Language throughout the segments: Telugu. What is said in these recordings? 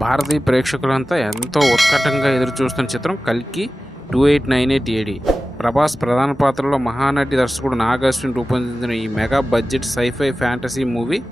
భారతీయ ప్రేక్షకులంతా ఎంతో ఉత్కటంగా ఎదురుచూస్తున్న చిత్రం కల్కి two eight nine eight AD Prabhas ప్రధాన పాత్రలో మహానటి దర్శకుడు నాగ్ రూపొందించిన ఈ mega budget scifi fantasy movie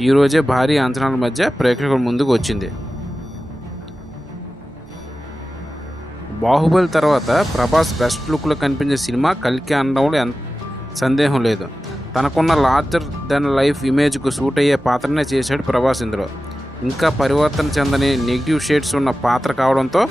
ఈరోజే భారీ అంచనాల మధ్య ప్రేక్షకుల ముందుకు వచ్చింది. బాహుబలి తర్వాత ప్రభాస్ బెస్ట్ లుక్లో కనిపించే సినిమా కల్కి అనడంలో ఎంత సందేహం లేదు. తనకున్న లార్జర్ దెన్ లైఫ్ ఇమేజ్కు సూట్ అయ్యే పాత్రనే చేశాడు ప్రభాస్ ఇందులో. ఇంకా పరివర్తన చెందని నెగిటివ్ షేడ్స్ ఉన్న పాత్ర కావడంతో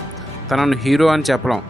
తనను హీరో అని చెప్పడం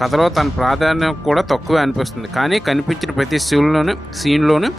కథలో తన ప్రాధాన్యం కూడా తక్కువే అనిపిస్తుంది. కానీ కనిపించిన ప్రతి సీన్లోనూ సీన్లోనూ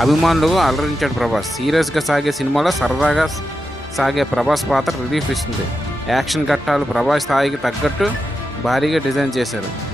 అభిమానులు అలరించాడు ప్రభాస్. సీరియస్గా సాగే సినిమాలో సరదాగా సాగే ప్రభాస్ పాత్ర రిలీఫ్ ఇస్తుంది. యాక్షన్ ఘట్టాలు ప్రభాస్ స్థాయికి తగ్గట్టు భారీగా డిజైన్ చేశారు.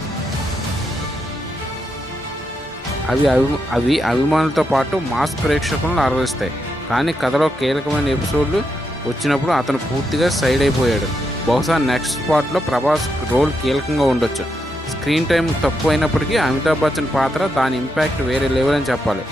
అవి అభి అవి అభిమానులతో పాటు మాస్ ప్రేక్షకులను అలరిస్తాయి కానీ కథలో కీలకమైన ఎపిసోడ్లు వచ్చినప్పుడు అతను పూర్తిగా సైడ్ అయిపోయాడు. బహుశా నెక్స్ట్ స్పాట్లో ప్రభాస్ రోల్ కీలకంగా ఉండొచ్చు. స్క్రీన్ టైం తక్కువ అయినప్పటికీ అమితాబ్ బచ్చన్ పాత్ర దాని ఇంపాక్ట్ వేరే లెవెల్ అని చెప్పాలి.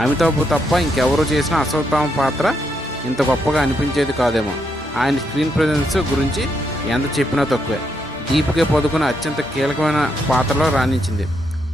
అమితాబ్ తప్ప ఇంకెవరు చేసిన అశ్వత్థామ పాత్ర ఇంత గొప్పగా అనిపించేది కాదేమో. ఆయన స్క్రీన్ ప్రజెన్స్ గురించి ఎంత చెప్పినా తక్కువే. దీపిక పదుకుని అత్యంత కీలకమైన పాత్రలో రాణించింది.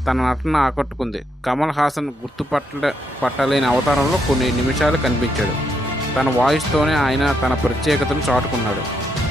తన నటన ఆకట్టుకుంది. కమల్ హాసన్ గుర్తుపట్ట పట్టలేని అవతారంలో కొన్ని నిమిషాలు కనిపించాడు. తన వాయిస్తోనే ఆయన తన ప్రత్యేకతను చాటుకున్నాడు.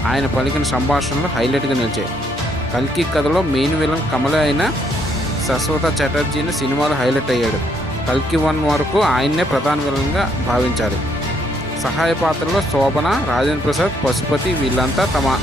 ఆయన పలికిన సంభాషణలు హైలైట్గా నిలిచాయి. కల్కి కథలో మెయిన్ విలన్ కమలే అయిన శశ్వత చటర్జీని సినిమాలో హైలైట్ అయ్యాడు. కల్కి వన్ వరకు ఆయన్నే ప్రధాన విలన్గా భావించారు. సహాయ పాత్రలో శోభన రాజేంద్ర ప్రసాద్ పశుపతి వీళ్ళంతా తమ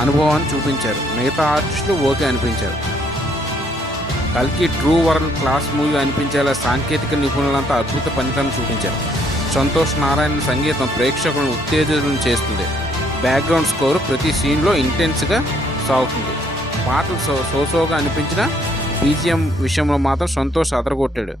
అనుభవాన్ని చూపించారు. మిగతా ఆర్టిస్టులు ఓకే అనిపించారు. కల్కి ట్రూ వరల్డ్ క్లాస్ మూవీ అనిపించేలా సాంకేతిక నిపుణులంతా అద్భుత పనితనం చూపించారు. సంతోష్ నారాయణ సంగీతం ప్రేక్షకులను ఉత్తేజితం చేస్తుంది. బ్యాక్గ్రౌండ్ స్కోర్ ప్రతి సీన్లో ఇంటెన్స్గా సాగుతుంది. పాటలు సో సోసోగా అనిపించిన బీజిఎం విషయంలో మాత్రం సంతోష్ అదరగొట్టాడు.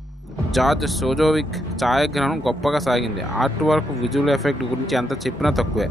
జార్జ్ సోజోవిక్ ఛాయాగ్రహణం గొప్పగా సాగింది. ఆర్ట్ వర్క్ విజువల్ ఎఫెక్ట్ గురించి ఎంత చెప్పినా తక్కువే.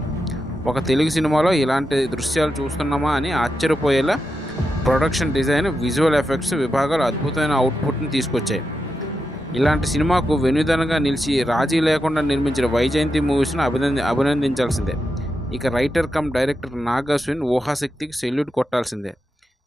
ఒక తెలుగు సినిమాలో ఇలాంటి దృశ్యాలు చూస్తున్నామా అని ఆశ్చర్యపోయేలా ప్రొడక్షన్ డిజైన్ విజువల్ ఎఫెక్ట్స్ విభాగాలు అద్భుతమైన అవుట్పుట్ని తీసుకొచ్చాయి. ఇలాంటి సినిమాకు వెనుదనగా నిలిచి రాజీ లేకుండా నిర్మించిన వైజయంతి మూవీస్ను అభినంది అభినందించాల్సిందే. ఇక రైటర్ కమ్ డైరెక్టర్ నాగాశ్విన్ ఊహాశక్తికి సెల్యూట్ కొట్టాల్సిందే.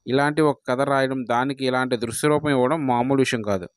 ఇలాంటి ఒక కథ రాయడం దానికి ఇలాంటి దృశ్యరూపం ఇవ్వడం మామూలు విషయం కాదు.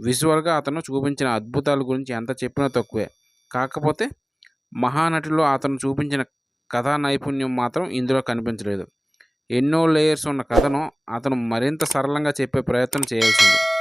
విజువల్గా అతను చూపించిన అద్భుతాల గురించి ఎంత చెప్పినా తక్కువే. కాకపోతే మహానటిలో అతను చూపించిన కథా నైపుణ్యం మాత్రం ఇందులో కనిపించలేదు. ఎన్నో లేయర్స్ ఉన్న కథను అతను మరింత సరళంగా చెప్పే ప్రయత్నం చేయాల్సింది.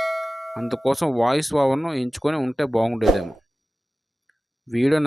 అందుకోసం వాయిస్ ఓవర్ను ఎంచుకొని ఉంటే బాగుండేదేమో. వీడియో